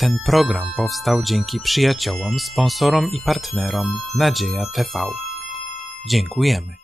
Ten program powstał dzięki przyjaciołom, sponsorom i partnerom Nadzieja TV. Dziękujemy.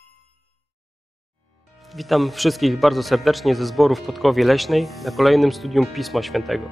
Witam wszystkich bardzo serdecznie ze zboru w Podkowie Leśnej na kolejnym studium Pisma Świętego.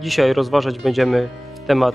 Dzisiaj rozważać będziemy temat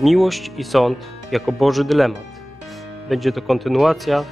miłość i sąd jako Boży dylemat. Będzie to kontynuacja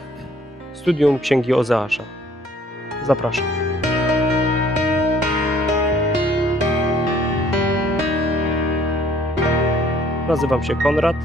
studium Księgi Ozeasza. Zapraszam. Nazywam się Konrad,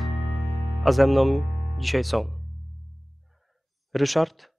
a ze mną dzisiaj są Ryszard,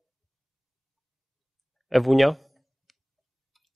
Ewunia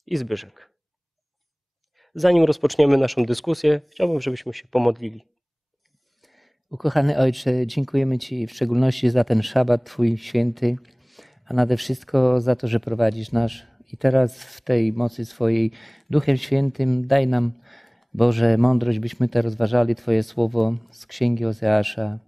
i Zbyszek. Zanim rozpoczniemy naszą dyskusję, chciałbym, żebyśmy się pomodlili. Ukochany Ojcze, dziękujemy Ci w szczególności za ten szabat Twój święty, a nade wszystko za to, że prowadzisz nasz. I teraz w tej mocy swojej Duchem Świętym daj nam, Boże, mądrość, byśmy te rozważali Twoje słowo z Księgi Ozeasza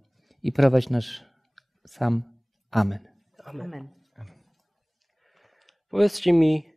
i prowadź nas sam. Amen. Amen. Powiedzcie mi,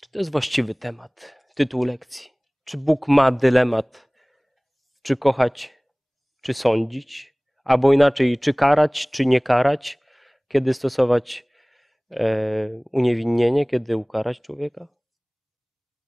czy to jest właściwy temat, tytuł lekcji? Czy Bóg ma dylemat, czy kochać, czy sądzić? Albo inaczej, czy karać, czy nie karać? Kiedy stosować e, uniewinnienie, kiedy ukarać człowieka?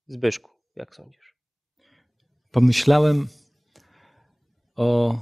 Zbyszku, jak sądzisz? Pomyślałem o,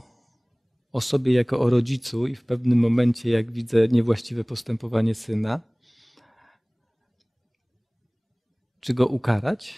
o sobie jako o rodzicu i w pewnym momencie, jak widzę niewłaściwe postępowanie syna, czy go ukarać?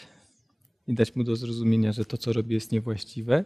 I dać mu do zrozumienia, że to, co robi, jest niewłaściwe,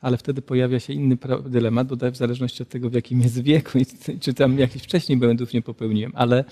ale wtedy pojawia się inny dylemat, bo w zależności od tego, w jakim jest wieku i czy tam jakiś wcześniej błędów nie popełniłem, ale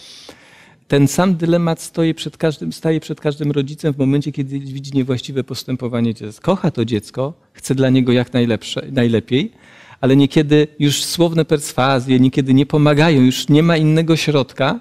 ten sam dylemat stoi przed każdym, staje przed każdym rodzicem w momencie, kiedy widzi niewłaściwe postępowanie dziecka. Kocha to dziecko, chce dla niego jak najlepsze, najlepiej, ale niekiedy już słowne perswazje, niekiedy nie pomagają, już nie ma innego środka,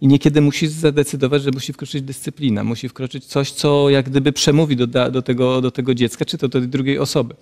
i niekiedy musi zadecydować, że musi wkroczyć dyscyplina, musi wkroczyć coś, co jak gdyby przemówi do, do, tego, do tego dziecka, czy to do tej drugiej osoby.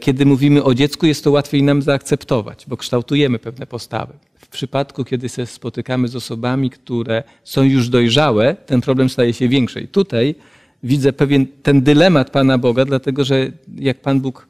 Kiedy mówimy o dziecku, jest to łatwiej nam zaakceptować, bo kształtujemy pewne postawy. W przypadku, kiedy się spotykamy z osobami, które są już dojrzałe, ten problem staje się większy. I tutaj widzę pewien ten dylemat Pana Boga, dlatego że jak Pan Bóg,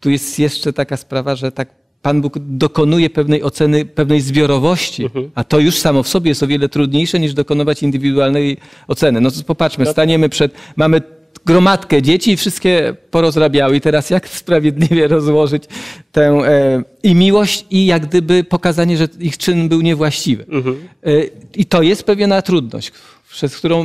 tu jest jeszcze taka sprawa, że tak Pan Bóg dokonuje pewnej oceny, pewnej zbiorowości, a to już samo w sobie jest o wiele trudniejsze niż dokonywać indywidualnej oceny. No popatrzmy, staniemy przed, mamy gromadkę dzieci i wszystkie porozrabiały. I teraz jak sprawiedliwie rozłożyć tę e, i miłość i jak gdyby pokazanie, że ich czyn był niewłaściwy. Mhm. E, I to jest pewna trudność, przez którą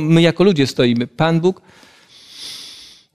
my jako ludzie stoimy. Pan Bóg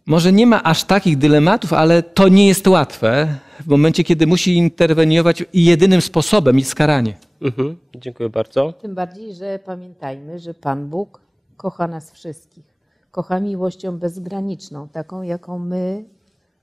może nie ma aż takich dylematów, ale to nie jest łatwe w momencie, kiedy musi interweniować jedynym sposobem i skaranie. Mhm. Dziękuję bardzo. Tym bardziej, że pamiętajmy, że Pan Bóg kocha nas wszystkich. Kocha miłością bezgraniczną, taką, jaką my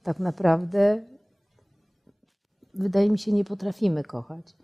tak naprawdę, wydaje mi się, nie potrafimy kochać.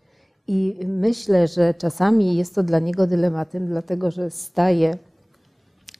I myślę, że czasami jest to dla niego dylematem, dlatego że staje,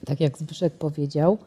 tak jak Zbyszek powiedział,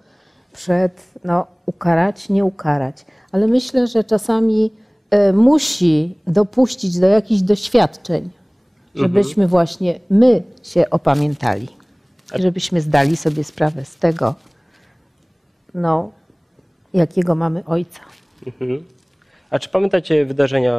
przed no, ukarać, nie ukarać. Ale myślę, że czasami y, musi dopuścić do jakichś doświadczeń, żebyśmy właśnie my się opamiętali. Żebyśmy zdali sobie sprawę z tego, no, jakiego mamy ojca. Mhm. A czy pamiętacie wydarzenia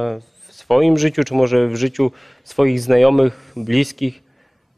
w swoim życiu, czy może w życiu swoich znajomych, bliskich,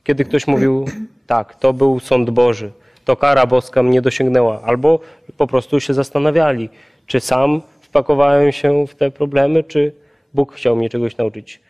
kiedy ktoś mówił, tak, to był sąd Boży, to kara boska mnie dosięgnęła, albo po prostu się zastanawiali, czy sam wpakowałem się w te problemy, czy Bóg chciał mnie czegoś nauczyć.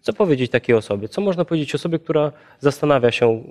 Co powiedzieć takiej osobie? Co można powiedzieć osobie, która zastanawia się,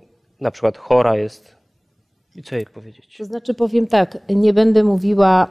na przykład chora jest, i co jej powiedzieć? To znaczy powiem tak, nie będę mówiła,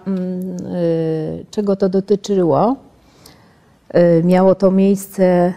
y, czego to dotyczyło. Y, miało to miejsce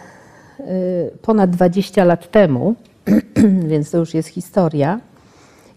y, ponad 20 lat temu, więc to już jest historia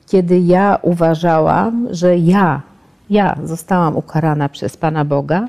kiedy ja uważałam, że ja, ja zostałam ukarana przez Pana Boga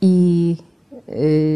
i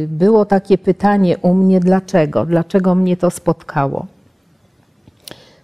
było takie pytanie u mnie, dlaczego? Dlaczego mnie to spotkało?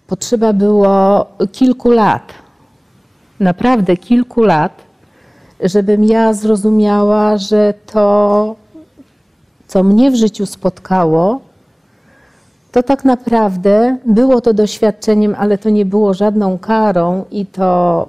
Potrzeba było kilku lat, naprawdę kilku lat, żebym ja zrozumiała, że to, co mnie w życiu spotkało, to tak naprawdę było to doświadczeniem, ale to nie było żadną karą i to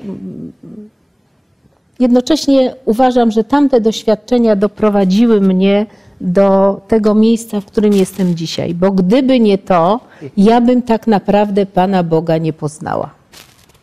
jednocześnie uważam, że tamte doświadczenia doprowadziły mnie do tego miejsca, w którym jestem dzisiaj, bo gdyby nie to, ja bym tak naprawdę Pana Boga nie poznała.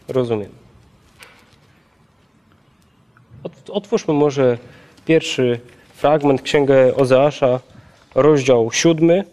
Rozumiem. Ot- Otwórzmy może pierwszy fragment Księgę Ozeasza, rozdział siódmy.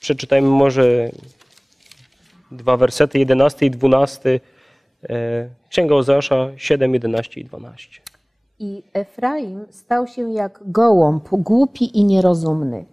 Przeczytajmy może dwa wersety, 11 i 12. E, Księga Ozeasza 7, 11 i 12. I Efraim stał się jak gołąb, głupi i nierozumny.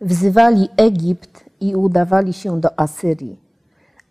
Wzywali Egipt i udawali się do Asyrii.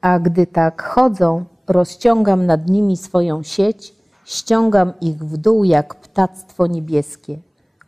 A gdy tak chodzą, rozciągam nad nimi swoją sieć, ściągam ich w dół jak ptactwo niebieskie.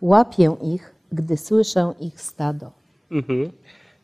Łapię ich, gdy słyszę ich stado. Mhm.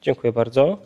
Dziękuję bardzo.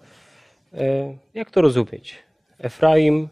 E, Jak to rozumieć? Efraim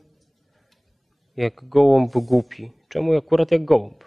jak gołąb głupi. Czemu akurat jak gołąb?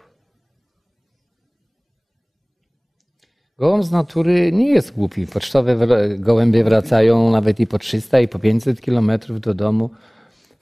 Gołąb z natury nie jest głupi. Pocztowe gołębie wracają nawet i po 300 i po 500 kilometrów do domu.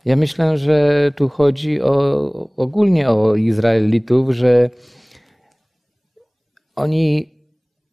Ja myślę, że tu chodzi o, ogólnie o Izraelitów, że oni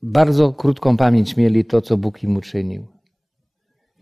bardzo krótką pamięć mieli to, co Bóg im uczynił.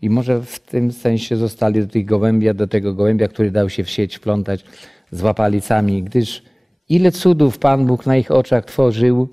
I może w tym sensie zostali do tych gołębia, do tego gołębia, który dał się w sieć wplątać, złapali sami, gdyż ile cudów Pan Bóg na ich oczach tworzył,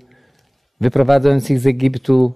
wyprowadzając ich z Egiptu,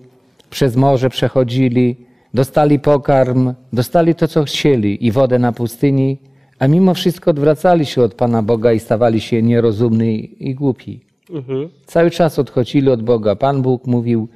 przez morze przechodzili, dostali pokarm, dostali to, co chcieli i wodę na pustyni, a mimo wszystko odwracali się od Pana Boga i stawali się nierozumni i głupi. Mhm. Cały czas odchodzili od Boga. Pan Bóg mówił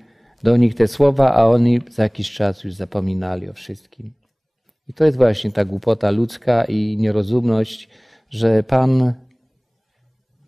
do nich te słowa, a oni za jakiś czas już zapominali o wszystkim. I to jest właśnie ta głupota ludzka i nierozumność, że Pan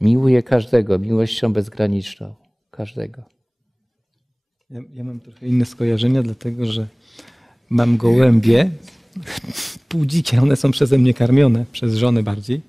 miłuje każdego miłością bezgraniczną. Każdego. Ja, ja mam trochę inne skojarzenia, dlatego że mam gołębie, pół dzikie, one są przeze mnie karmione, przez żonę bardziej.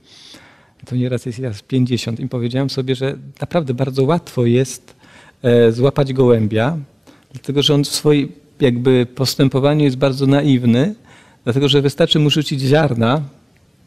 To nieraz jest raz 50 i powiedziałem sobie, że naprawdę bardzo łatwo jest e, złapać gołębia, dlatego że on w swoim jakby postępowaniu jest bardzo naiwny, dlatego że wystarczy mu rzucić ziarna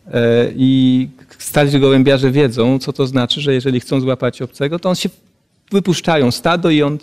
e, i stali gołębiarze wiedzą, co to znaczy, że jeżeli chcą złapać obcego, to on się wypuszczają stado i on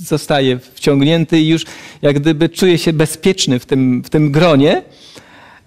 zostaje wciągnięty i już jak gdyby czuje się bezpieczny w tym, w tym gronie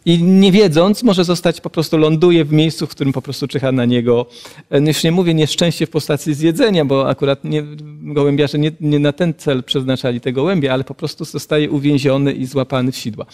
i nie wiedząc może zostać, po prostu ląduje w miejscu, w którym po prostu czyha na niego, e, już nie mówię nieszczęście w postaci zjedzenia, bo akurat nie, gołębiarze nie, nie na ten cel przeznaczali te gołębie, ale po prostu zostaje uwięziony i złapany w sidła.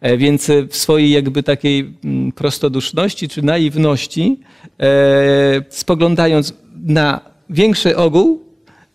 E, Więc e, w swojej jakby takiej mm, prostoduszności czy naiwności, spoglądając na większy ogół,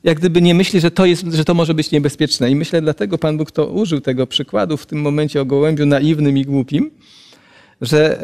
jak gdyby nie myśli, że to, jest, że to może być niebezpieczne. I myślę, dlatego Pan Bóg to użył tego przykładu w tym momencie o gołębiu naiwnym i głupim, że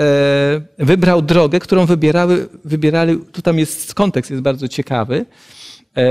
e, wybrał drogę, którą wybierały, wybierali, tu tam jest kontekst jest bardzo ciekawy, e,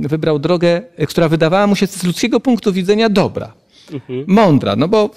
wybrał drogę, która wydawała mu się z ludzkiego punktu widzenia dobra, mądra, no bo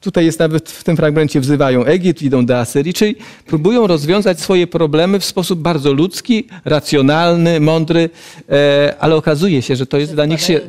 tutaj jest nawet w tym fragmencie wzywają Egipt, idą do Asyrii, czyli próbują rozwiązać swoje problemy w sposób bardzo ludzki, racjonalny, mądry, e, ale okazuje się, że to jest dla nich się...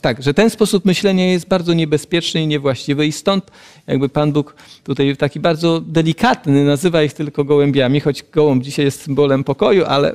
Tak, że ten sposób myślenia jest bardzo niebezpieczny i niewłaściwy i stąd jakby Pan Bóg tutaj taki bardzo delikatny nazywa ich tylko gołębiami, choć gołąb dzisiaj jest symbolem pokoju, ale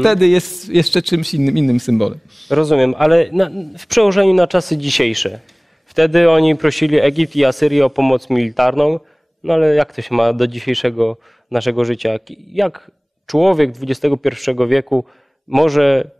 wtedy jest jeszcze czymś innym, innym symbolem. Rozumiem, ale na, w przełożeniu na czasy dzisiejsze. Wtedy oni prosili Egipt i Asyrię o pomoc militarną, no ale jak to się ma do dzisiejszego naszego życia? Jak człowiek XXI wieku może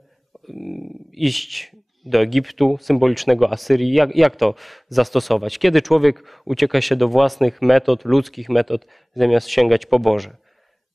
mm, iść do Egiptu, symbolicznego Asyrii? Jak, jak to zastosować? Kiedy człowiek ucieka się do własnych metod, ludzkich metod, zamiast sięgać po Boże?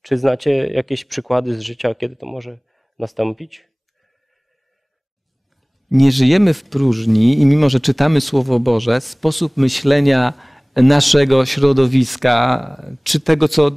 Czy znacie jakieś przykłady z życia, kiedy to może nastąpić? Nie żyjemy w próżni i mimo, że czytamy Słowo Boże, sposób myślenia naszego środowiska, czy tego, co,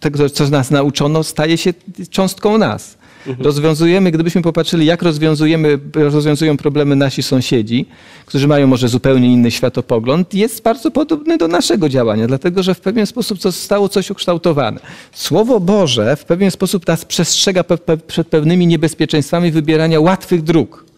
tego, co nas nauczono, staje się cząstką nas. Rozwiązujemy, gdybyśmy popatrzyli, jak rozwiązujemy, rozwiązują problemy nasi sąsiedzi, którzy mają może zupełnie inny światopogląd, jest bardzo podobny do naszego działania, dlatego że w pewien sposób zostało coś ukształtowane. Słowo Boże w pewien sposób nas przestrzega przed pewnymi niebezpieczeństwami wybierania łatwych dróg.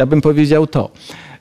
Ja bym powiedział to.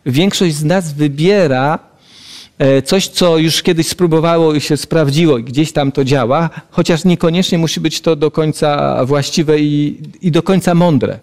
Większość z nas wybiera e, coś, co już kiedyś spróbowało i się sprawdziło i gdzieś tam to działa, chociaż niekoniecznie musi być to do końca właściwe i, i do końca mądre.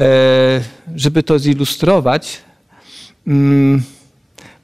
E, żeby to zilustrować, mm,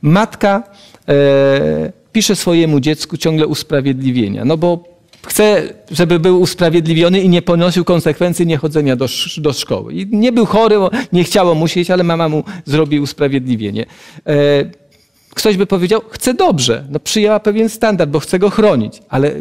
matka e, pisze swojemu dziecku ciągle usprawiedliwienia, no bo chce, żeby był usprawiedliwiony i nie ponosił konsekwencji niechodzenia do, do szkoły. I nie był chory, nie chciało mu się iść, ale mama mu zrobi usprawiedliwienie. E, Ktoś by powiedział, chce dobrze, no przyjęła pewien standard, bo chce go chronić, ale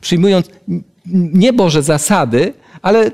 przyjmując nie Boże zasady, ale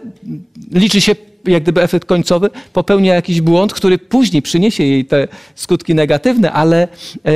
liczy się jak gdyby efekt końcowy, popełnia jakiś błąd, który później przyniesie jej te skutki negatywne, ale e,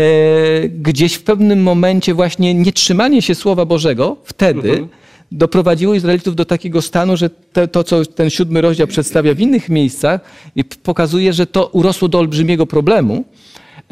gdzieś w pewnym momencie właśnie nietrzymanie się Słowa Bożego wtedy doprowadziło Izraelitów do takiego stanu, że te, to, co ten siódmy rozdział przedstawia w innych miejscach, i pokazuje, że to urosło do olbrzymiego problemu.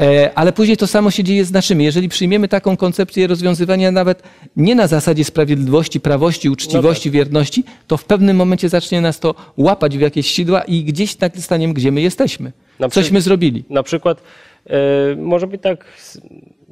E, Ale później to samo się dzieje z naszymi. Jeżeli przyjmiemy taką koncepcję rozwiązywania nawet nie na zasadzie sprawiedliwości, prawości, uczciwości, wierności, to w pewnym momencie zacznie nas to łapać w jakieś sidła i gdzieś tak staniemy, gdzie my jesteśmy. Na Cośmy zrobili. Na przykład e, może być tak z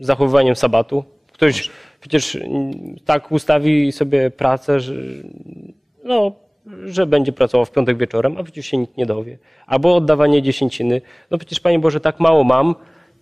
zachowywaniem sabatu. Ktoś przecież mm, tak ustawi sobie pracę, że, no, że będzie pracował w piątek wieczorem, a przecież się nikt nie dowie. Albo oddawanie dziesięciny. No przecież Panie Boże, tak mało mam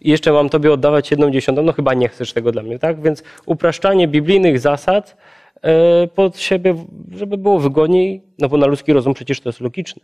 i jeszcze mam Tobie oddawać jedną dziesiątą, no chyba nie chcesz tego dla mnie, tak? Więc upraszczanie biblijnych zasad e, pod siebie, żeby było wygodniej, no bo na ludzki rozum przecież to jest logiczne.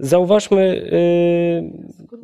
Zauważmy y,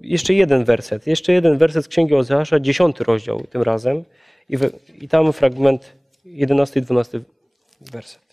jeszcze jeden werset. Jeszcze jeden werset z Księgi Ozeasza, dziesiąty rozdział tym razem. I, I tam fragment 11 i 12 werset.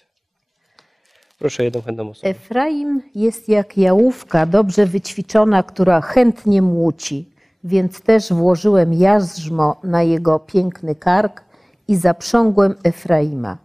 Proszę jedną chętną osobę. Efraim jest jak jałówka dobrze wyćwiczona, która chętnie młóci, więc też włożyłem jarzmo na jego piękny kark i zaprzągłem Efraima.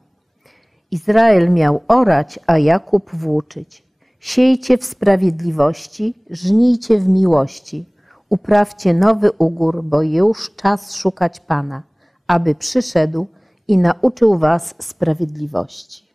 Izrael miał orać, a Jakub włóczyć. Siejcie w sprawiedliwości, żnijcie w miłości. Uprawcie nowy ugór, bo już czas szukać Pana, aby przyszedł i nauczył was sprawiedliwości.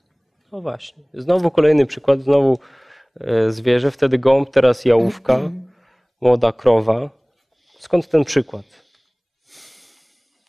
No właśnie. Znowu kolejny przykład. Znowu e, zwierzę, wtedy gąb, teraz jałówka, młoda krowa. Skąd ten przykład?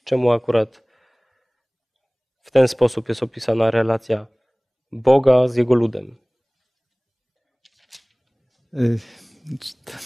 Czemu akurat w ten sposób jest opisana relacja Boga z jego ludem?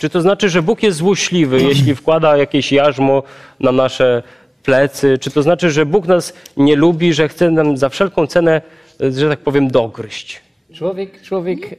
Czy to znaczy, że Bóg jest złośliwy, jeśli wkłada jakieś jarzmo na nasze plecy? Czy to znaczy, że Bóg nas nie lubi, że chce nam za wszelką cenę, że tak powiem, dogryźć? Człowiek, człowiek,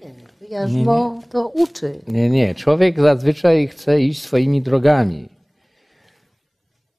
Jarzmo to uczy. nie, nie, człowiek zazwyczaj chce iść swoimi drogami.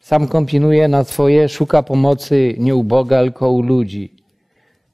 Sam kombinuje na swoje, szuka pomocy nie u Boga, tylko u ludzi.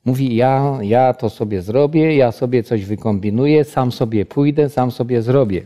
Mówi, ja, ja to sobie zrobię, ja sobie coś wykombinuję, sam sobie pójdę, sam sobie zrobię.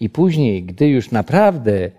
I później, gdy już naprawdę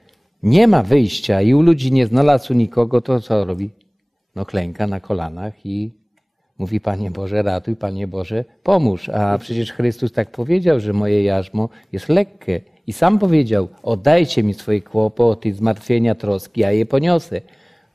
nie ma wyjścia i u ludzi nie znalazł nikogo, to co robi? No klęka na kolanach i mówi, Panie Boże, ratuj, Panie Boże, pomóż. A przecież Chrystus tak powiedział, że moje jarzmo jest lekkie. I sam powiedział, oddajcie mi swoje kłopoty, zmartwienia, troski, ja je poniosę.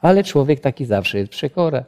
Ale człowiek taki zawsze jest przekora.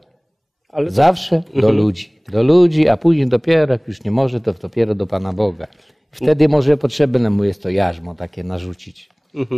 Ale Zawsze do ludzi. Do ludzi, a później dopiero, jak już nie może, to dopiero do Pana Boga. Wtedy może potrzebne mu jest to jarzmo takie narzucić,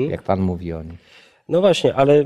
jak Pan mówi o nim. No właśnie, ale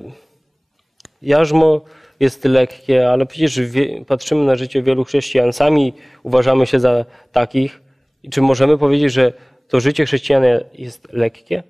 jarzmo jest lekkie, ale przecież patrzymy na życie wielu chrześcijan, sami uważamy się za takich. I czy możemy powiedzieć, że to życie chrześcijana jest lekkie?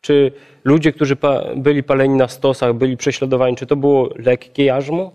Czy ludzie, którzy byli paleni na stosach, byli prześladowani, czy to było lekkie jarzmo?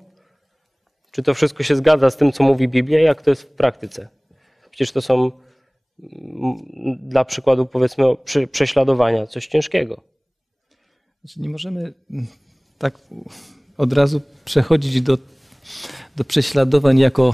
Czy to wszystko się zgadza z tym, co mówi Biblia? Jak to jest w praktyce? Przecież to są mm, dla przykładu, powiedzmy, prześladowania, coś ciężkiego. Znaczy nie możemy mm, tak od razu przechodzić do, do prześladowań jako.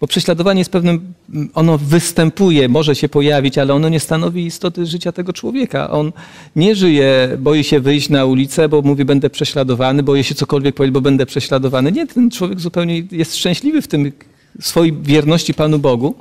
Bo prześladowanie jest pewnym, ono występuje, może się pojawić, ale ono nie stanowi istoty życia tego człowieka. On nie żyje, boi się wyjść na ulicę, bo mówi, będę prześladowany, boję się cokolwiek powiedzieć, bo będę prześladowany. Nie, ten człowiek zupełnie jest szczęśliwy w tym swojej wierności Panu Bogu.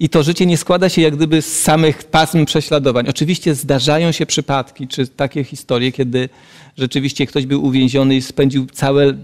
I to życie nie składa się jak gdyby z samych pasm prześladowań. Oczywiście zdarzają się przypadki, czy takie historie, kiedy rzeczywiście ktoś był uwięziony i spędził całe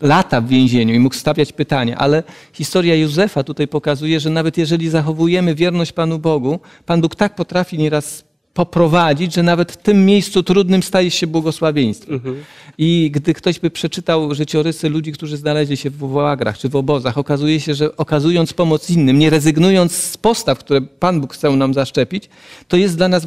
lata w więzieniu i mógł stawiać pytania, ale historia Józefa tutaj pokazuje, że nawet jeżeli zachowujemy wierność Panu Bogu, Pan Bóg tak potrafi nieraz poprowadzić, że nawet w tym miejscu trudnym staje się błogosławieństwem. Mhm. I gdy ktoś by przeczytał życiorysy ludzi, którzy znaleźli się w łagrach czy w obozach, okazuje się, że okazując pomoc innym, nie rezygnując z postaw, które Pan Bóg chce nam zaszczepić, to jest dla nas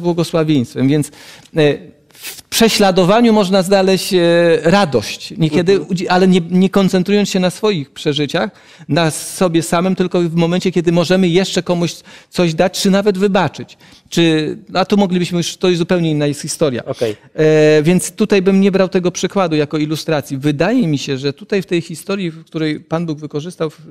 błogosławieństwem. Więc e, w prześladowaniu można znaleźć e, radość, niekiedy, ale nie, nie koncentrując się na swoich przeżyciach, na sobie samym, tylko w momencie, kiedy możemy jeszcze komuś coś dać, czy nawet wybaczyć. Czy, a tu moglibyśmy już, to jest zupełnie inna jest historia. Okej. E, więc tutaj bym nie brał tego przykładu jako ilustracji. Wydaje mi się, że tutaj w tej historii, w której Pan Bóg wykorzystał w,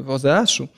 w Ozeaszu,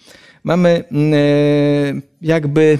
mamy mm, e, jakby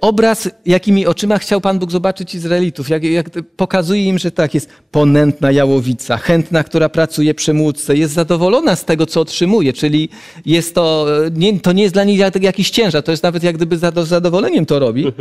obraz, jakimi oczyma chciał Pan Bóg zobaczyć Izraelitów. Jak, jak pokazuje im, że tak jest ponętna jałowica, chętna, która pracuje przy młódce, jest zadowolona z tego, co otrzymuje, czyli jest to, e, nie, to nie jest dla niej jak- jakiś ciężar, to jest nawet jak gdyby z zadowoleniem to robi.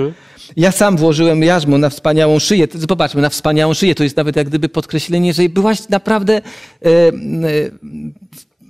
Ja sam włożyłem jarzmo na wspaniałą szyję. Zobaczmy, na wspaniałą szyję to jest nawet jak gdyby podkreślenie, że byłaś naprawdę, e, e,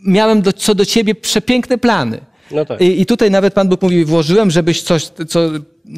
miałem do, co do ciebie przepiękne plany. No tak. I, I tutaj nawet Pan Bóg mówi, włożyłem, żebyś coś, co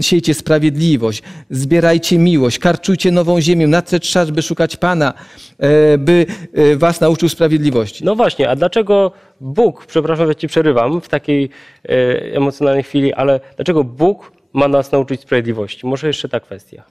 siejcie sprawiedliwość, zbierajcie miłość, karczujcie nową ziemię, nadszedł czas, by szukać Pana, e, by e, was nauczył sprawiedliwości. No właśnie, a dlaczego Bóg, przepraszam, że ci przerywam w takiej e, emocjonalnej chwili, ale dlaczego Bóg ma nas nauczyć sprawiedliwości? Może jeszcze ta kwestia.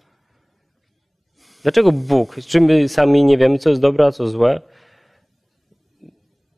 Dlaczego Bóg? Czy my sami nie wiemy, co jest dobre, a co złe?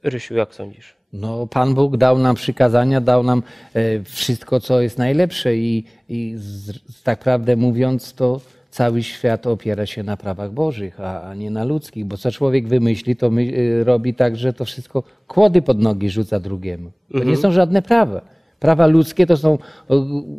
Rysiu, jak sądzisz? No, Pan Bóg dał nam przykazania, dał nam e, wszystko, co jest najlepsze i, i z, tak prawdę mówiąc, to cały świat opiera się na prawach Bożych, a, a nie na ludzkich, bo co człowiek wymyśli, to my, e, robi tak, że to wszystko kłody pod nogi rzuca drugiemu. To nie są żadne prawa. Prawa ludzkie to są,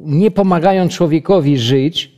nie pomagają człowiekowi żyć,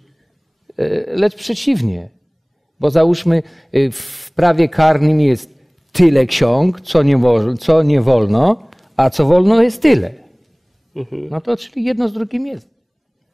e, lecz przeciwnie. Bo załóżmy, w prawie karnym jest tyle ksiąg, co nie, wo- co nie wolno, a co wolno jest tyle. No to czyli jedno z drugim jest.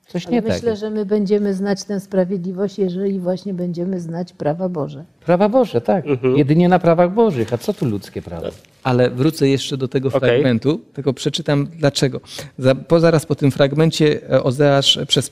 Coś nie Ale tak. myślę, że my będziemy znać tę sprawiedliwość, jeżeli właśnie będziemy znać prawa Boże. Prawa Boże, tak. Jedynie na prawach Bożych. A co tu ludzkie prawa? Ale wrócę jeszcze do tego Okej. fragmentu, tylko przeczytam dlaczego. Za, po, zaraz po tym fragmencie e, Ozeasz, przez,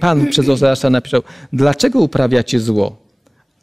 Pan przez Ozeasza napisał, dlaczego uprawiacie zło?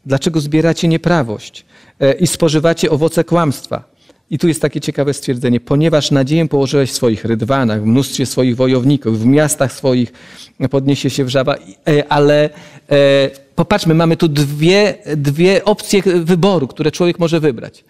Dlaczego zbieracie nieprawość i spożywacie owoce kłamstwa? I tu jest takie ciekawe stwierdzenie. Ponieważ nadzieję położyłeś w swoich rydwanach, w mnóstwie swoich wojowników, w miastach swoich podniesie się wrzawa, e, ale e, popatrzmy, mamy tu dwie, dwie opcje wyboru, które człowiek może wybrać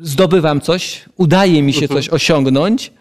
zdobywam coś, udaje mi się coś osiągnąć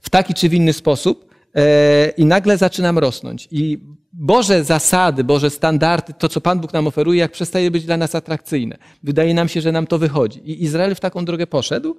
w taki czy w inny sposób e, i nagle zaczynam rosnąć. I Boże zasady, Boże standardy, to co Pan Bóg nam oferuje, jak przestaje być dla nas atrakcyjne. Wydaje nam się, że nam to wychodzi. I Izrael w taką drogę poszedł,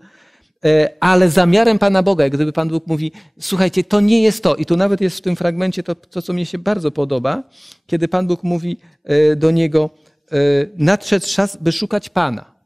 e, ale zamiarem Pana Boga, jak gdyby Pan Bóg mówi, słuchajcie, to nie jest to. I tu nawet jest w tym fragmencie to, to co mnie się bardzo podoba, kiedy Pan Bóg mówi e, do niego, e, nadszedł czas, by szukać Pana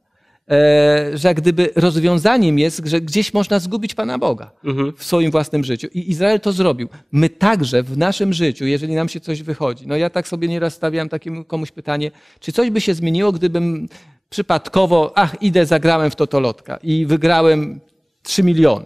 że jak gdyby rozwiązaniem jest, że gdzieś można zgubić Pana Boga w swoim własnym życiu. I Izrael to zrobił. My także w naszym życiu, jeżeli nam się coś wychodzi, no ja tak sobie nieraz stawiam takim komuś pytanie, czy coś by się zmieniło, gdybym przypadkowo, ach, idę, zagrałem w totolotka i wygrałem 3 miliony.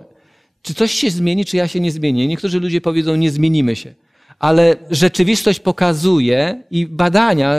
Czy coś się zmieni, czy ja się nie zmienię? Niektórzy ludzie powiedzą, nie zmienimy się. Ale rzeczywistość pokazuje i badania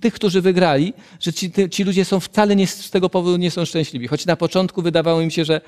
tych, którzy wygrali, że ci, ci ludzie są wcale nie, z tego powodu nie są szczęśliwi. Choć na początku wydawało im się, że,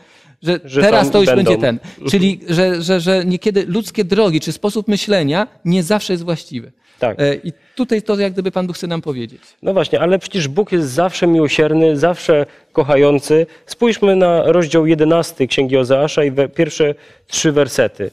że, Że teraz to już będą. będzie ten. Czyli, że, że, że niekiedy ludzkie drogi czy sposób myślenia nie zawsze jest właściwy. Tak. E, I tutaj to jak gdyby Pan Bóg chce nam powiedzieć. No właśnie, ale przecież Bóg jest zawsze miłosierny, zawsze kochający. Spójrzmy na rozdział 11 Księgi Ozeasza i pierwsze trzy wersety.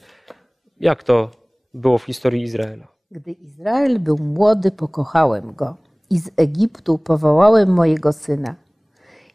Jak to było w historii Izraela? Gdy Izrael był młody, pokochałem go i z Egiptu powołałem mojego syna.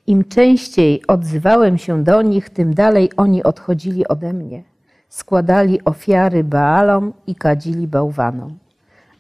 Im częściej odzywałem się do nich, tym dalej oni odchodzili ode mnie. Składali ofiary Baalom i kadzili bałwanom.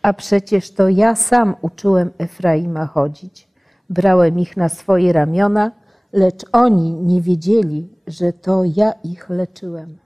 A przecież to ja sam uczyłem Efraima chodzić. Brałem ich na swoje ramiona, lecz oni nie wiedzieli, że to ja ich leczyłem.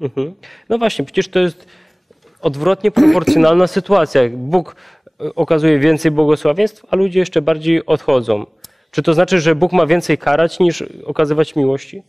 Mhm. No właśnie, przecież to jest odwrotnie proporcjonalna sytuacja. Bóg e, okazuje więcej błogosławieństw, a ludzie jeszcze bardziej odchodzą. Czy to znaczy, że Bóg ma więcej karać niż okazywać miłości?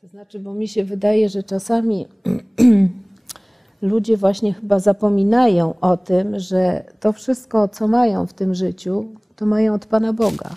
To znaczy, bo mi się wydaje, że czasami ludzie właśnie chyba zapominają o tym, że to wszystko, co mają w tym życiu, to mają od Pana Boga.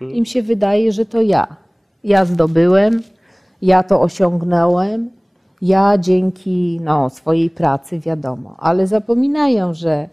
Im się wydaje, że to ja. Ja zdobyłem, ja to osiągnąłem, ja dzięki no, swojej pracy, wiadomo, ale zapominają, że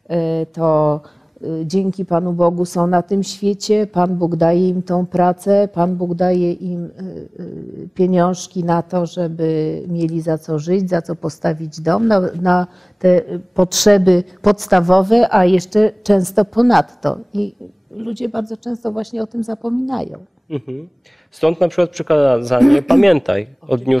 y, to y, dzięki Panu Bogu są na tym świecie, Pan Bóg daje im tą pracę, Pan Bóg daje im y, pieniążki na to, żeby mieli za co żyć, za co postawić dom, na, na te potrzeby podstawowe, a jeszcze często ponadto. I ludzie bardzo często właśnie o tym zapominają. Mhm. Stąd na przykład przykazanie pamiętaj o dniu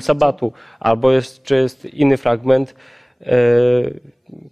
sabatu, albo jest, czy jest inny fragment, e,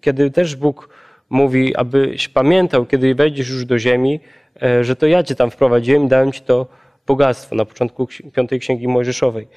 kiedy też Bóg mówi, abyś pamiętał, kiedy wejdziesz już do ziemi, e, że to ja cię tam wprowadziłem i dałem ci to bogactwo na początku piątej księgi Mojżeszowej.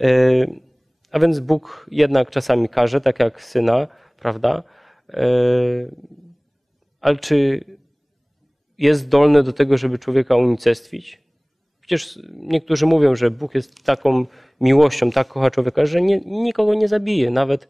E, A więc Bóg jednak czasami każe, tak jak syna, prawda? Ale czy jest zdolny do tego, żeby człowieka unicestwić? Przecież niektórzy mówią, że Bóg jest taką miłością, tak kocha człowieka, że nie, nikogo nie zabije. Nawet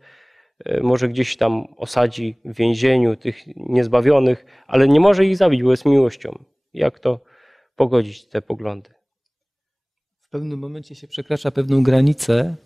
e, może gdzieś tam osadzi w więzieniu tych niezbawionych, ale nie może ich zabić, bo jest miłością. Jak to pogodzić, te poglądy? W pewnym momencie się przekracza pewną granicę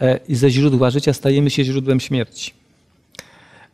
e, i ze źródła życia stajemy się źródłem śmierci.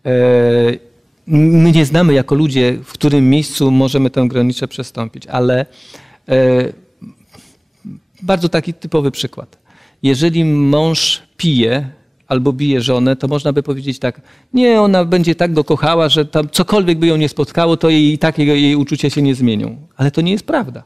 E, My nie znamy jako ludzie, w którym miejscu możemy tę granicę przestąpić, ale bardzo taki typowy przykład. Jeżeli mąż pije albo bije żonę, to można by powiedzieć tak, nie, ona będzie tak go kochała, że tam cokolwiek by ją nie spotkało, to jej i tak jej, jej uczucia się nie zmienią. Ale to nie jest prawda.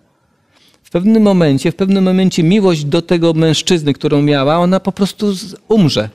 W pewnym momencie, w pewnym momencie miłość do tego mężczyzny, którą miała, ona po prostu umrze.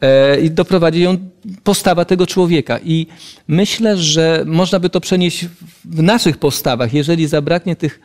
E, I doprowadzi ją postawa tego człowieka. I myślę, że można by to przenieść w naszych postawach. Jeżeli zabraknie tych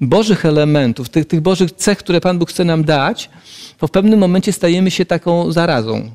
bożych elementów, tych, tych bożych cech, które Pan Bóg chce nam dać, to w pewnym momencie stajemy się taką zarazą,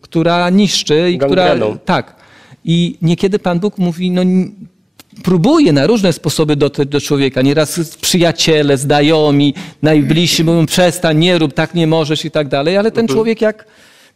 która niszczy i która. Gangreną. Tak. I niekiedy Pan Bóg mówi, no próbuje na różne sposoby dotrzeć do człowieka. Nieraz przyjaciele, znajomi, najbliżsi mówią przestań, nie rób, tak nie możesz i tak dalej, ale ten człowiek jak,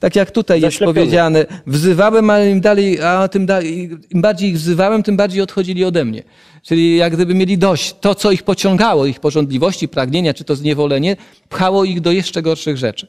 tak jak tutaj jest Zaślepiony. powiedziane, wzywałem, ale im dalej, a tym dalej, im bardziej ich wzywałem, tym bardziej odchodzili ode mnie. Czyli jak gdyby mieli dość, to co ich pociągało, ich porządliwości, pragnienia, czy to zniewolenie, pchało ich do jeszcze gorszych rzeczy.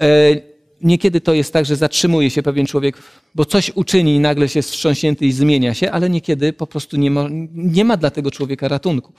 E, Niekiedy to jest tak, że zatrzymuje się pewien człowiek, bo coś uczyni i nagle się jest wstrząśnięty i zmienia się, ale niekiedy po prostu nie ma, nie ma dla tego człowieka ratunku.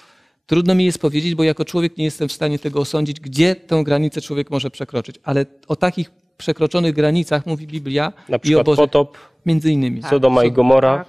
Trudno mi jest powiedzieć, bo jako człowiek nie jestem w stanie tego osądzić, gdzie tę granicę człowiek może przekroczyć. Ale o takich przekroczonych granicach mówi Biblia Na i o przykład Boże, potop, między innymi. Sodoma i Gomora.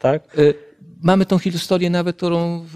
Tak? Y, Mamy tą historię nawet, którą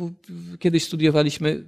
kiedyś studiowaliśmy,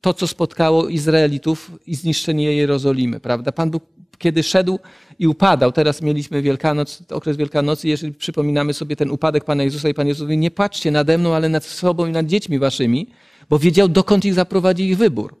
to co spotkało Izraelitów i zniszczenie Jerozolimy, prawda? Pan Bóg kiedy szedł i upadał, teraz mieliśmy Wielkanoc, okres Wielkanocy, jeżeli przypominamy sobie ten upadek Pana Jezusa i Pan Jezus mówi, nie patrzcie nade mną, ale nad sobą i nad dziećmi waszymi, bo wiedział dokąd ich zaprowadzi ich wybór.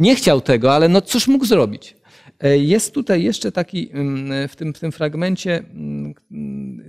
Nie chciał tego, ale no cóż mógł zrobić? E, Jest tutaj jeszcze taki, mm, w tym, w tym fragmencie, mm,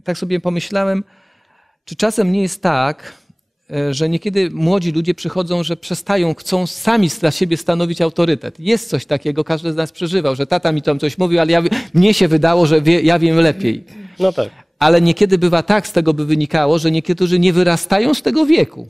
tak sobie pomyślałem, czy czasem nie jest tak, e, że niekiedy młodzi ludzie przychodzą, że przestają, chcą sami dla siebie stanowić autorytet? Jest coś takiego, każdy z nas przeżywał, że tata mi tam coś mówił, ale ja, mnie się wydało, że wie, ja wiem lepiej. No tak. Ale niekiedy bywa tak, z tego by wynikało, że niektórzy nie wyrastają z tego wieku.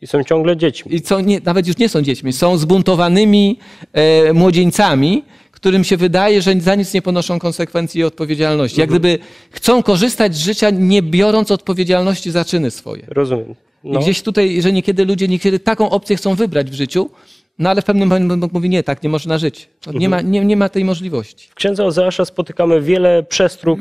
I są ciągle dziećmi. I co nie, nawet już nie są dziećmi, są zbuntowanymi e, młodzieńcami, którym się wydaje, że za nic nie ponoszą konsekwencji i odpowiedzialności. Jak gdyby chcą korzystać z życia, nie biorąc odpowiedzialności za czyny swoje. Rozumiem. I No. gdzieś tutaj, że niekiedy ludzie niekiedy taką opcję chcą wybrać w życiu, no ale w pewnym momencie mówi, nie, tak nie można żyć. Nie ma, nie, nie ma tej możliwości. W księdze Ozeasza spotykamy wiele przestróg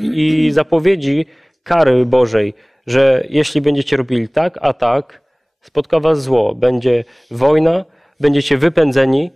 i zapowiedzi kary Bożej, że jeśli będziecie robili tak, a tak, spotka was zło. Będzie wojna, będziecie wypędzeni.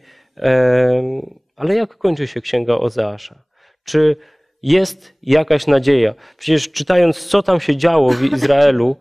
Ale jak kończy się księga Ozeasza? Czy jest jakaś nadzieja? Przecież czytając, co tam się działo w Izraelu,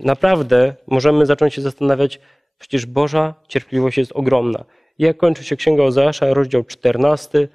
naprawdę możemy zacząć się zastanawiać, przecież Boża cierpliwość jest ogromna. Jak kończy się Księga Ozeasza, rozdział 14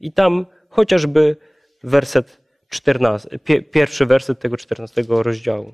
i tam chociażby werset 14, pie, pierwszy werset tego 14 rozdziału.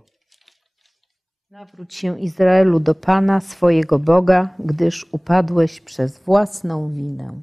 Nawróć się Izraelu do Pana, swojego Boga, gdyż upadłeś przez własną winę.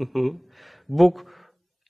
Mhm. Bóg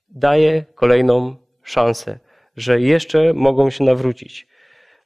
daje kolejną szansę. że jeszcze mogą się nawrócić.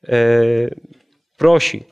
E, prosi.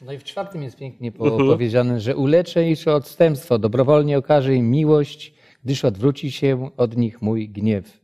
No i w czwartym jest pięknie po, powiedziane, że ulecze ich odstępstwo, dobrowolnie okaże im miłość, gdyż odwróci się od nich mój gniew.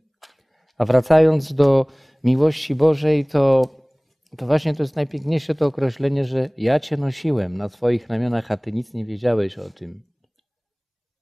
A wracając do miłości Bożej, to, to właśnie to jest najpiękniejsze to określenie, że ja Cię nosiłem na swoich ramionach, a Ty nic nie wiedziałeś o tym.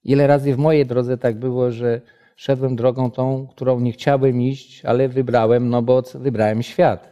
Ile razy w mojej drodze tak było, że szedłem drogą tą, którą nie chciałem iść, ale wybrałem, no bo wybrałem świat.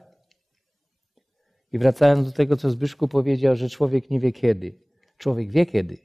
I wracając do tego, co Zbyszku powiedział, że człowiek nie wie kiedy. Człowiek wie kiedy.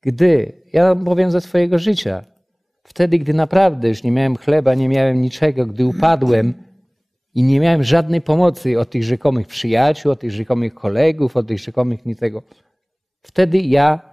Gdy, ja powiem ze swojego życia, wtedy, gdy naprawdę już nie miałem chleba, nie miałem niczego, gdy upadłem i nie miałem żadnej pomocy od tych rzekomych przyjaciół, od tych rzekomych kolegów, od tych rzekomych niczego, wtedy ja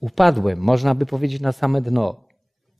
upadłem, można by powiedzieć, na same dno.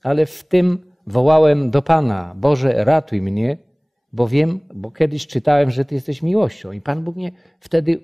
Ale w tym wołałem do Pana, Boże, ratuj mnie, bo wiem, bo kiedyś czytałem, że Ty jesteś miłością. I Pan Bóg mnie wtedy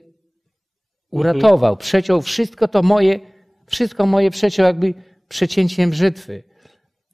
uratował, przeciął wszystko to moje, wszystko moje przeciął jakby przecięciem brzytwy.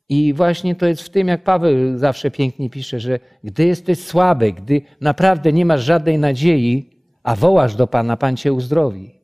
I właśnie to jest w tym, jak Paweł zawsze pięknie pisze, że gdy jesteś słaby, gdy naprawdę nie masz żadnej nadziei, a wołasz do Pana, Pan cię uzdrowi.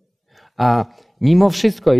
A mimo wszystko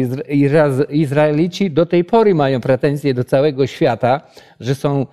Izraelici do tej pory mają pretensje do całego świata, że są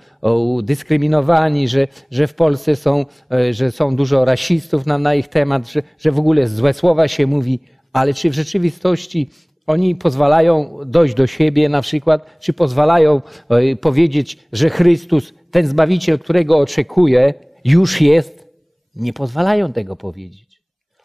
dyskryminowani, że, że w Polsce są, e, że są dużo rasistów na, na ich temat, że, że w ogóle złe słowa się mówi. Ale czy w rzeczywistości oni pozwalają dojść do siebie na przykład, czy pozwalają e, powiedzieć, że Chrystus, ten Zbawiciel, którego oczekuje, już jest? Nie pozwalają tego powiedzieć.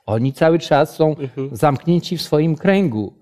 Oni cały czas są mhm. zamknięci w swoim kręgu.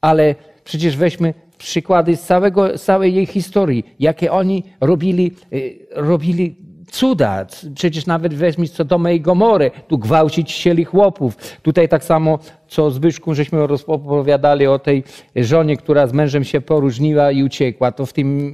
Ale przecież weźmy przykłady z całego, całej jej historii, jakie oni robili, y, robili cuda. Przecież nawet weźmy Sodomę i Gomorę, tu gwałcić chcieli chłopów. Tutaj tak samo, co Zbyszku, żeśmy opowiadali o tej żonie, która z mężem się poróżniła i uciekła. To w tym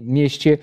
mieście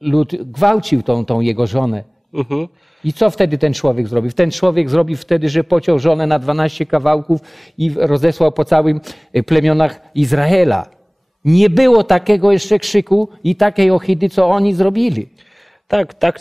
lud gwałcił tą, tą jego żonę. Mhm. I co wtedy ten człowiek zrobił? Ten człowiek zrobił wtedy, że pociął żonę na 12 kawałków i rozesłał po całym y, plemionach Izraela. Nie było takiego jeszcze krzyku i takiej ohidy, co oni zrobili. Tak, tak.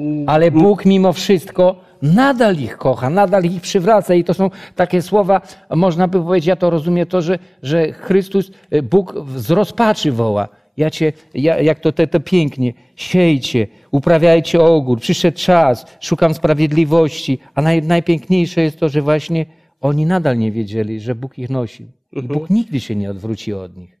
Ale Bóg mimo wszystko nadal ich kocha, nadal ich przywraca. I to są takie słowa, można by powiedzieć, ja to rozumiem to, że, że Chrystus, y, Bóg z rozpaczy woła. Ja cię, ja, jak to, to, to pięknie, siejcie, uprawiajcie ogór, przyszedł czas, szukam sprawiedliwości, a naj, najpiękniejsze jest to, że właśnie oni nadal nie wiedzieli, że Bóg ich nosi. I mhm. Bóg nigdy się nie odwróci od nich.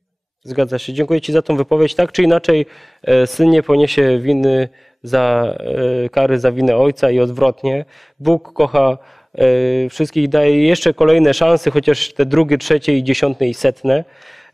Zgadza się. Dziękuję Ci za tą wypowiedź. Tak czy inaczej, e, syn nie poniesie winy za e, kary za winę ojca i odwrotnie. Bóg kocha e, wszystkich, daje jeszcze kolejne szanse, chociaż te drugie, trzecie i dziesiątne i setne.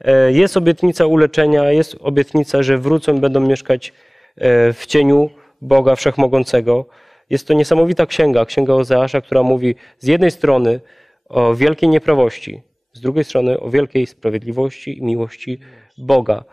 E, jest obietnica uleczenia, jest obietnica, że wrócą, będą mieszkać e, w cieniu Boga Wszechmogącego. Jest to niesamowita księga, księga Ozeasza, która mówi z jednej strony o wielkiej nieprawości, z drugiej strony o wielkiej sprawiedliwości i miłości Boga.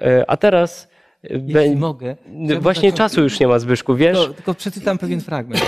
E, a teraz jeśli mogę. Właśnie czasu już nie ma, Zbyszku, wiesz? Tylko, tylko przeczytam pewien fragment.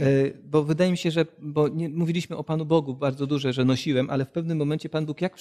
E, bo wydaje mi się, że bo nie, mówiliśmy o Panu Bogu bardzo dużo, że nosiłem, ale w pewnym momencie Pan Bóg jak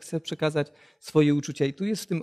chce przekazać swoje uczucia. I tu jest w tym,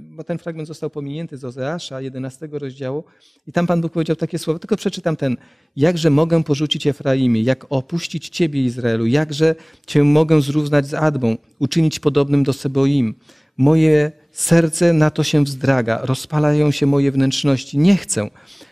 bo ten fragment został pominięty z Ozeasza, 11 rozdziału, i tam Pan Bóg powiedział takie słowa, tylko przeczytam ten. Jakże mogę porzucić Efraimie, jak opuścić Ciebie, Izraelu, jakże Cię mogę zrównać z Adbą, uczynić podobnym do Seboim. Moje serce na to się wzdraga, rozpalają się moje wnętrzności. Nie chcę,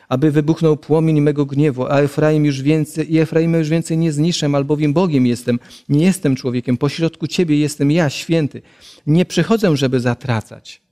aby wybuchnął płomień mego gniewu, a Efraim już więcej, i Efraima już więcej nie zniszę, albowiem Bogiem jestem, nie jestem człowiekiem, pośrodku Ciebie jestem ja, święty. Nie przychodzę, żeby zatracać.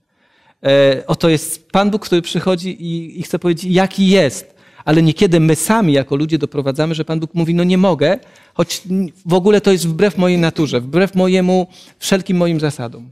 E, oto jest Pan Bóg, który przychodzi i, i chce powiedzieć, jaki jest. Ale niekiedy my sami jako ludzie doprowadzamy, że Pan Bóg mówi, no nie mogę, choć w ogóle to jest wbrew mojej naturze, wbrew mojemu, wszelkim moim zasadom.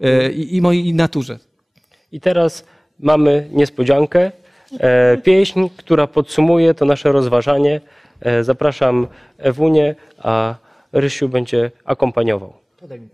E, i, i mojej naturze. I teraz mamy niespodziankę, e, pieśń, która podsumuje to nasze rozważanie. E, zapraszam Ewunię, a Rysiu będzie akompaniował. Podaj mi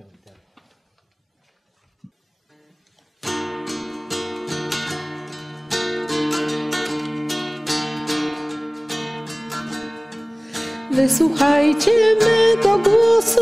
Wysłuchajcie mego głosu,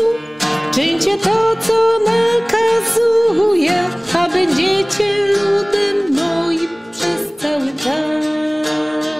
Czyńcie to, co nakazuję, a będziecie ludem moim przez cały czas.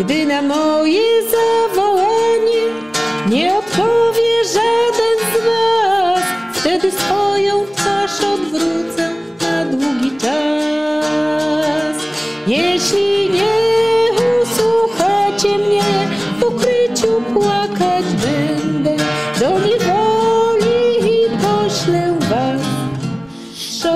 Gdy na moje zawołanie nie odpowie żaden z was, wtedy swoją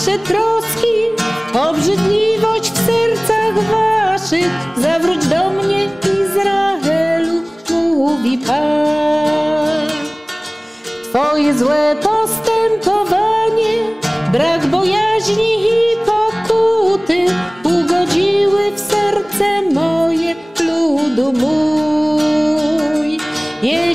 wasze troski, obrzydliwość w sercach waszych.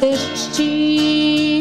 Też czci.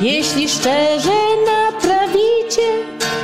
Jeśli szczerze naprawicie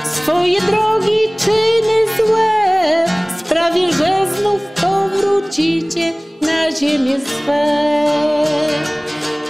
swoje drogi czyny złe, sprawię, że znów powrócicie na ziemię swe.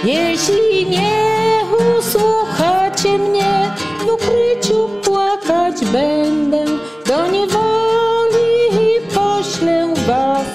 Jeśli nie usłuchacie mnie, w ukryciu płakać będę, do niewoli poślę was.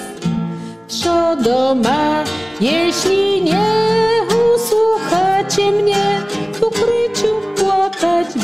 Sodoma, jeśli nie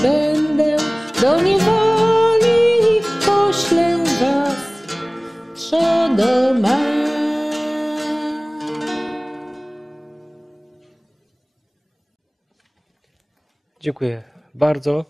będę, do niewoli i poślę was. Sodoma. Dziękuję bardzo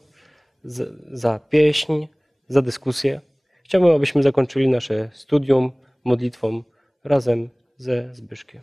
za, za pieśń, za dyskusję. Chciałbym, abyśmy zakończyli nasze studium modlitwą razem ze Zbyszkiem.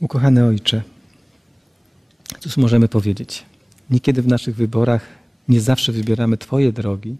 Ukochany Ojcze, cóż możemy powiedzieć? Niekiedy w naszych wyborach nie zawsze wybieramy Twoje drogi,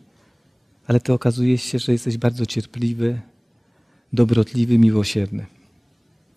ale Ty okazuje się, że jesteś bardzo cierpliwy, dobrotliwy, miłosierny.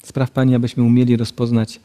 Spraw, Panie, abyśmy umieli rozpoznać,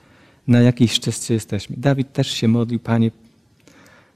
na jakiej ścieżce jesteśmy. Dawid też się modlił, Panie,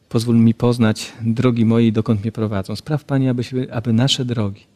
pozwól mi poznać drogi moje dokąd mnie prowadzą. Spraw, Panie, abyśmy, aby nasze drogi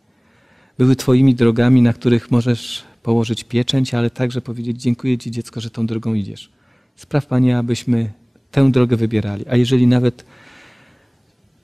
były Twoimi drogami, na których możesz położyć pieczęć, ale także powiedzieć: Dziękuję Ci, dziecko, że tą drogą idziesz. Spraw, Panie, abyśmy tę drogę wybierali. A jeżeli nawet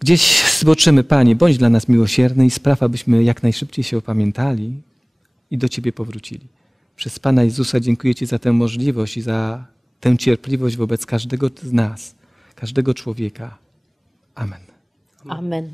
gdzieś zboczymy, Panie, bądź dla nas miłosierny i spraw, abyśmy jak najszybciej się opamiętali i do Ciebie powrócili. Przez Pana Jezusa dziękuję Ci za tę możliwość i za tę cierpliwość wobec każdego z nas, każdego człowieka. Amen. Amen.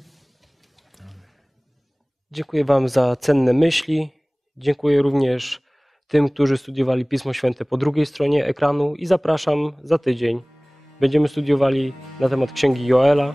Dziękuję Wam za cenne myśli. Dziękuję również tym, którzy studiowali Pismo Święte po drugiej stronie ekranu i zapraszam za tydzień. Będziemy studiowali na temat Księgi Joela,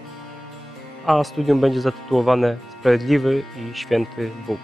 a studium będzie zatytułowane Sprawiedliwy i Święty Bóg.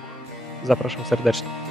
Zapraszam serdecznie.